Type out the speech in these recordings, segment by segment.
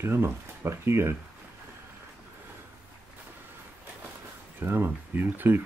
Come on, back you go. Come on, you too,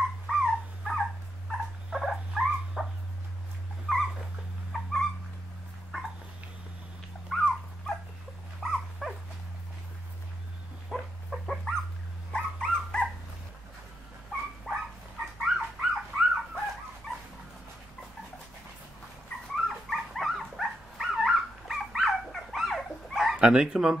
Annie, come on.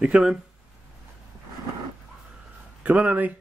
You coming? Come on, Annie.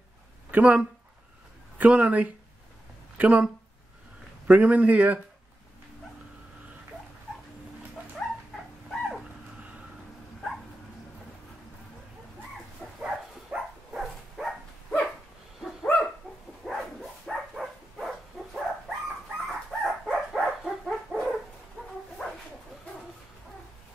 Come on. Come on, Annie. Come on. Bring him in here.